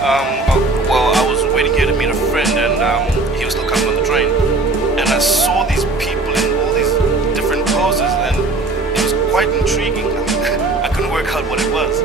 Um, I, well, I was waiting here to meet a friend, and um, he was still coming on the train. And I saw these people in all these different poses, and it was quite intriguing. I couldn't work out what it was.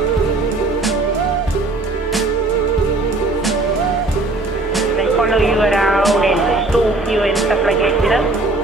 They follow you around and stalk you and stuff like that, you know?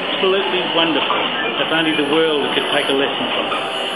Absolutely wonderful. If only the world could take a lesson from it.